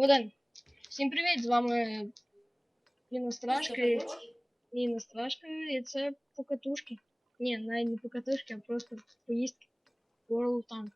Один. Всім привіт, з вами Ліна Страшка і Ліна Страшка, і це покатушки. Ні, навіть не покатушки, а просто поїздки. World of Tank.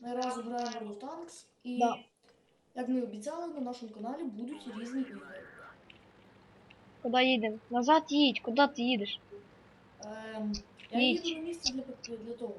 Ми разом граємо World of Tanks і, Да. як ми обіцяли, на нашому каналі будуть різні ігри. Куди їдемо? Назад їдь, куди ти їдеш? Ем, я Їдь. їду на місце для, пар- для того.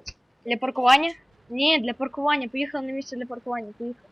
Для паркування? Ні, для паркування. Поїхав на місце для паркування. Поїхав.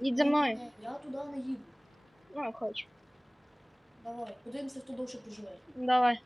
Їдь за мною. Я туди не їду. Ну, хоч. Давай, подивимося, хто довше проживе. Давай.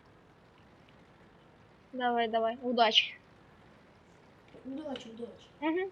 Давай, давай. Удачі. Удачі, удачі. Угу.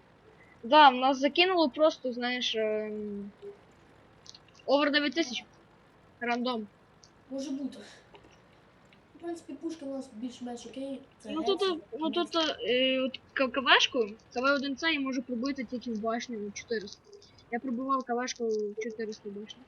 Да, нас закинуло просто, знаєш, ем, овер 9000. Рандом. Може бути. В принципі, пушка у нас більш-менш окей. Це Ну тут, ну тут е, от к- кавешку, КВ-1С я можу пробити тільки в башню 400. Я пробував кавешку 400 башню.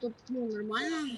Тобто, ну, нормально.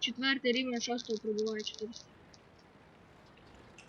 Четвертий рівень шостого пробуває 400.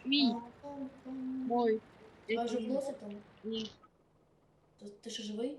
Мій, Пам-пам-пам. мой. Тебе вже вносить там? Ні. Ти, ти ще живий?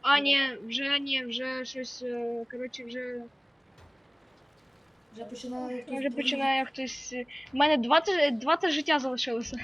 А, ні, вже ні, вже щось, е, коротше, вже, Вже починає хтось вже починає хтось. е, У мене 20, 20 життя залишилося.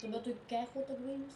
Тебе той кехо так виніс?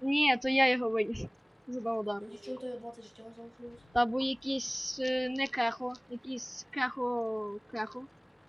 Ні, то я його виніс. Задав удар. Тоді чого тебе 20 життя залишилось? Та бо якийсь е, не кехо, якийсь кехо кехо.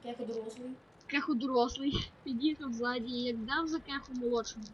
Кехо дорослий. Кехо дорослий. Під'їхав ззаді і як дав за кехо молодшому.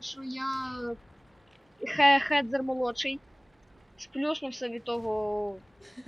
Що я хе хедзер молодший. Сплюснувся від того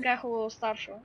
кехо старшого.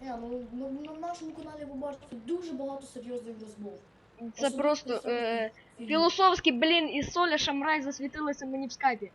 Не, ну, ну на нашому каналі ви бачите дуже багато серйозних розмов. Це Особливо просто стосовно е, фільмів. філософський, блін, і Соля Шамрай засвітилися мені в скайпі.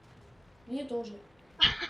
Мені теж.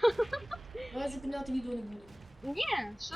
Давай зупиняти відео не буду. Ні, все.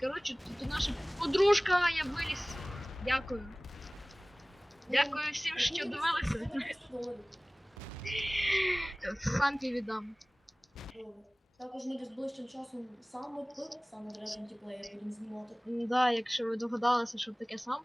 Коротше, тут наша подружка, я виліз. Дякую. Дякую всім, що дивилися. Добре. Сам тобі віддам. Добре. Також ми десь ближчим часом саме п, саме мультиплеєр будемо знімати. Да, якщо ви догадалися, що таке сам,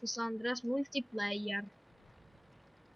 то San Andreas мультиплеєр.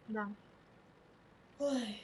Да. Ой.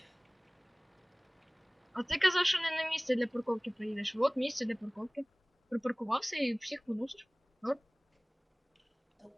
А ти казав, що не на місце для парковки приїдеш. От місце для парковки. Припаркувався і всіх поносиш. Та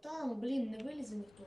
та, ну блін, не вилізе ніхто.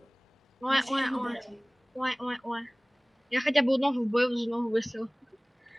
Ой, ой, ой, ой, ой, ой. Я хоча б одного вбив з одного вистрілу.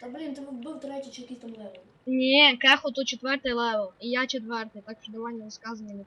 Та блін, ти вбив третій чи якийсь там левел. Ні, Кехо то четвертий левел, і я четвертий, так що давай не розказуй мені.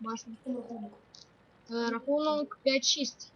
Басно. Рахунок. Е, рахунок 5-6.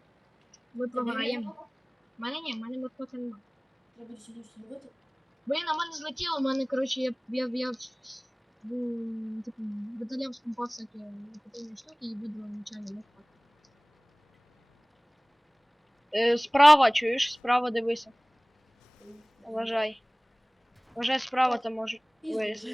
Ми програємо. У мене ні, в мене моркоти нема. Треба сюди встановити. Блін, а в мене злетіло, в мене, коротше, я, я, я м, типу, видаляв з компа всякі непотрібні штуки і видав нечайно легко. Е, справа, чуєш? Справа дивися. Вважай. Вважай справа там може. Пізно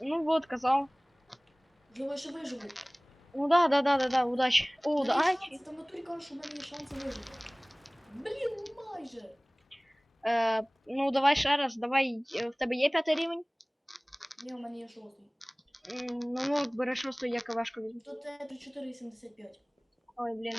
Ну вот, казав. Думаю, що виживу. Ну да, да, да, да, да, удачі. О, шанси, Там натурі кажуть, що в мене є шанси вижити. Блін, майже. Е, ну давай ще раз, давай. е, В тебе є п'ятий рівень? Ні, у мене є шостий. М, Ну ну, бери шосту, я кавашку візьму. Тут це 34,75. Ой, блін.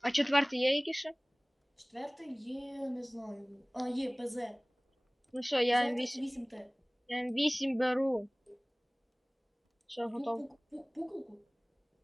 А четвертий є який ще? Четвертий є, не знаю. А, є ПЗ. Ну все, я М8. 8Т. Я М8 беру. Все, готов. Пукалку?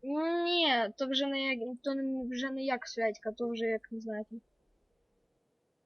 Ну ні, то вже не як. То не- вже не як святька, то вже як не знаю. там.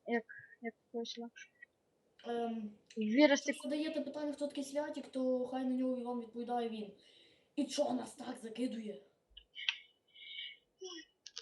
Як. як когось інакше. Ем, Вірости. Якщо задаєте питання, хто такий святік, то хай на нього і вам відповідає він. І чого нас так закидує?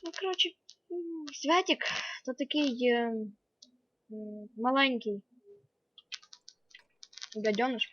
Ну, коротше, м, святик, то такий е, м, маленький. Гаденыш.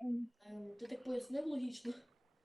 Ем, ти так пояснив логічно.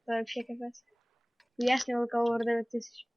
Це вообще капець. Пояснювали кого 9000.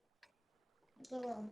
Та ладно.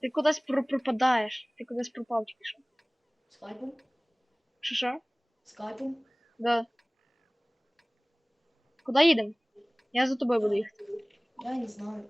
Ти кудись про пропадаєш. Ти кудись пропав тільки що. Скайпом? Що що? Скайпом? Да. Куди їдемо? Я за тобою буду їхати. Я не знаю.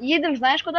Їдемо, знаєш куди?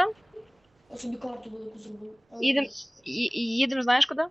Я собі карту велику зробив. Але Їдем. І- і Їдемо, знаєш куди?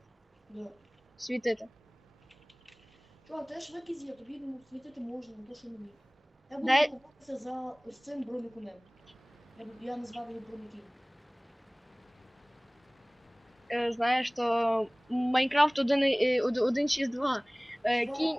Да. Світити. Чувак, теж викіз є, тобі ну, світити можна, не то що мені. Я буду Дай- купатися за ось цим бронекунем. Я, б- я назвав його бронекін. Е, знаєш, то Майнкрафт 1.6.2. Е, Що? Кінь,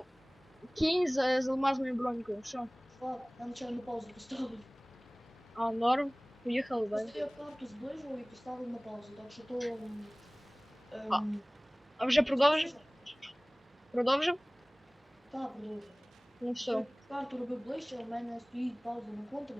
кінь з, з алмазною бронькою. Що? Чувак, я начальну паузу поставив. А, норм. Поїхали далі. Я карту зближував і поставив на паузу, так що то... ем, А, А вже продовжив? Продовжив? Так, продовжив. Ну все. Я Карту робив ближче, а в мене стоїть пауза на контурі.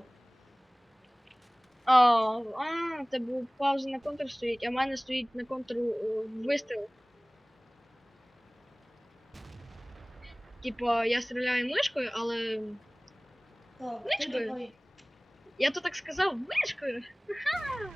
А, а, в тебе пауза на контур стоїть, а в мене стоїть на контуру е, вистріл. Типа, я стріляю мишкою, але. Так, ти Мишкою? давай. Я то так сказав, мишкою. Ха!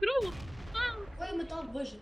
Круто. Твоя мета вижити.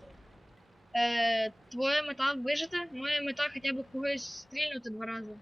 Е, твоя мета вижити, моя мета хоча б когось стрільнути два рази.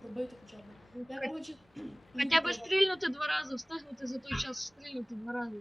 Пробити хоча б. Я, коротше... Хоча б стрільнути два рази, встигнути за той час стрільнути два рази.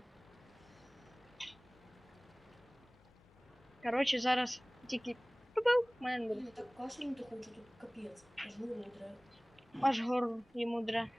Коротше, зараз тільки побив, мене не буде. Я так кашлянути хочу, тут капець. Аж горло треба. Аж горло йому дре.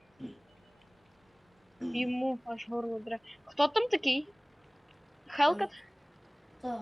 Йому аж горло дре. Хто там такий? Хелкат? Так.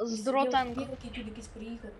З дротанка. Який тут якийсь приїхав.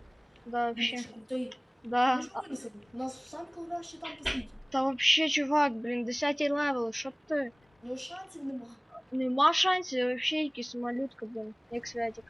Да, Він вообще. ще крутий. Да. Ми ж винесемо. У нас сам кращий там по світі. Та вообще, чувак, блін, 10 левел, що ти? У нього шансів нема. Нема шансів, вообще якийсь малютка, блін, як святик.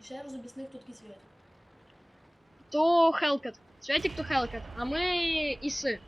І ще я розоб'яснив, хто такий свят. То Хелкат. Святик то Хелкат, а ми іси.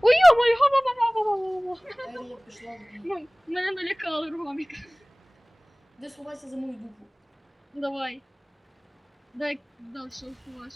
Ой, ой, га-га-га-га-га-га. Ерія пішла в бій. Ну, Мене налякали Ромік. Де сховайся за мою дупу. Давай. Дай дав сховаш.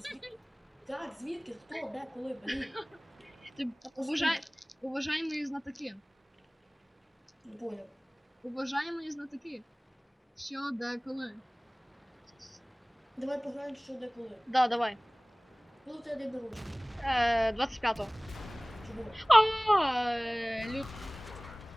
Звід- Так, звідки, хто, де, коли, блін. Ти уважай, мої знатоки. Не поняв. Уважай мої знатоки. Що, де, коли? Давай пограємо, що де, коли. Да, давай. Коли у тебе день народження? Е, 25-го. А, е.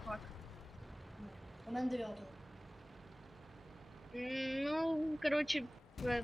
Фак. У мене 9 Ну, коротше, е,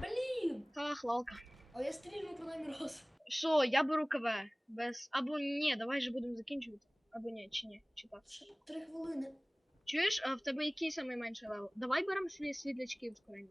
Блін! та хлалка. А я стрільну принаймні раз. Що, я беру КВ. Без. Або ні, давай же будемо закінчувати. Або ні, чи ні, чи так. Три хвилини. Чуєш, а в тебе який найменший левел? Давай беремо свій світлячки ускорення.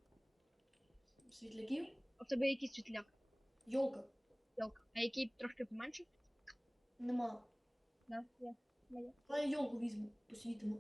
Світляків. А в тебе який світляк? Йолка. Йолка. А який трошки поменше? Нема. Да, я. Моя. Давай я йолку візьму, посвітимо.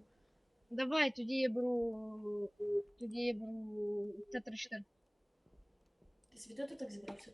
Давай, тоді я беру. Тоді я беру Т-34. Ти світити так зібрався?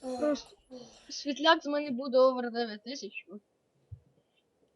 Просто. Світляк з мене буде овер 9 тисяч.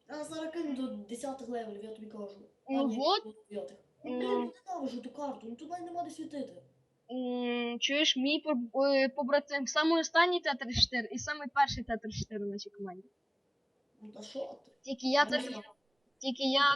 А зараз кинь до 10 левелів, я тобі кажу. А, Ну ні, вот. до 9. Ну. Ну, блін, ненавижу ту карту, ну туди нема де світити. Чуєш, мій е, побратим, самий останній Т-34 і самий перший Т-34 в нашій команді. Ну та що ти? Тільки я Ну, тільки я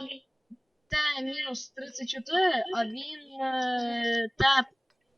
Т-34, а він е, Т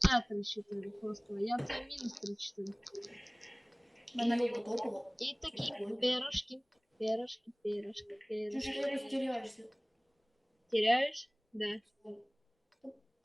Т-34 просто. Я Т-34. Мене йолка топова. І такі пирожки, пирожки, пирожки, ж ти пирожки. якось теряєшся? Теряєш? Де?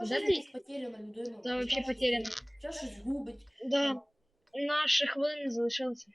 Що ти? потеряна людина? Та вообще потеряна. Щас щось губить. Да. Наші хвилини залишилися.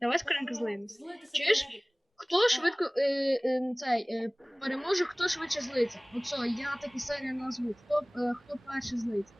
Давай скоренько злиємось. Злитися Чуєш? треба. Хто швидко е, е, цей, е, переможе, хто швидше злиться? Оце, я такі серії назву. Хто, е, хто перший злиться?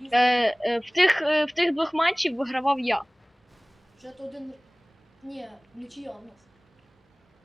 Дійсно, Е, е, в, тих, е, в тих двох матчів вигравав я. Вже то один... Ні, нічия в нас.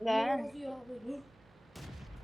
Да. Ну, я виграв.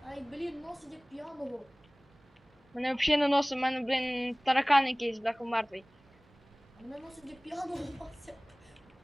Ай, блін, носить як п'яного. Мене взагалі не носить, у мене, блін, таракан якийсь, бляха мертвий. Мене носить як п'яного, Вася.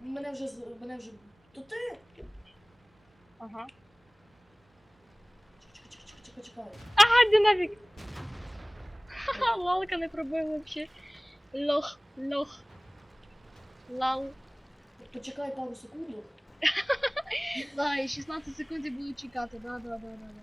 Мене вже, мене вже... То ти? Ага. Чекай, чекай, чекай, чекай, чекай. А, де нафіг? Ха-ха, лалка не пробив вообще. Лох, лох. Лал. Почекай пару секунд. Да, і 16 секунд я буду чекати, да, да, да, да, да.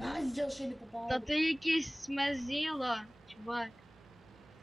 А, я ще не попав. Та ти якийсь смазіла, чувак.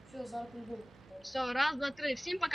Все, зараз був. Все, раз, два, три. Всім пока.